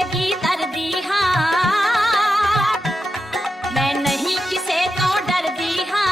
ਕਲਗੀ ਤਰਦੀ ਹਾਂ ਮੈਂ ਨਹੀਂ ਕਿਸੇ ਤੋਂ ਡਰਦੀ ਹਾਂ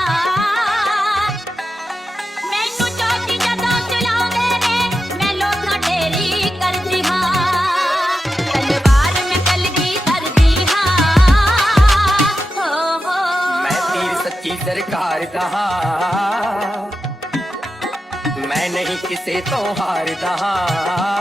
ਮੈਨੂੰ ਚੋਟੀ ਜਦੋਂ ਚਲਾਉਂਦੇ ਨੇ ਮੈਂ ਲੋਕਾਂ ਢੇਰੀ ਕਰਦੀ ਹਾਂ ਤਲਵਾਰ ਮੈਂ ਕਲਗੀ ਤਰਦੀ ਹਾਂ ਹੋ ਹੋ ਮੈਂ ਤੀਰ ਸੱਚੀ ਸਰਕਾਰ ਦਾ ਹਾਂ ਮੈਂ ਨਹੀਂ ਕਿਸੇ ਤੋਂ ਹਾਰਦਾ ਹਾਂ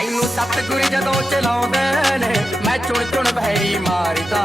ਮੈਨੂੰ ਸਤਿਗੁਰ ਜਦੋਂ ਚਲਾਉਂਦੇ ਨੇ, ਮੈਂ ਚੁਣ ਚੁਣ ਭੈਰੀ ਮਾਰਦਾ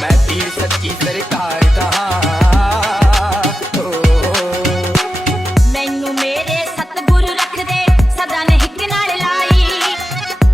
ਮੈਂ ਪੀਰ ਸੱਚੀ ਸਰਕਾਰ ਦਾ ਮੈਨੂੰ ਮੇਰੇ ਸਤਿਗੁਰ ਰੱਖਦੇ, ਸਦਾ ਨੇ ਨਾਲ ਲਾਈ।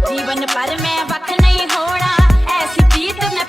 ਜੀਵਨ ਪਰ ਮੈਂ ਵੱਖ ਨਹੀਂ ਹੋਣਾ, ਐਸੀ ਪੀਤ ਮੈਂ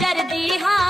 ਡਰਦੀ ਹਾਂ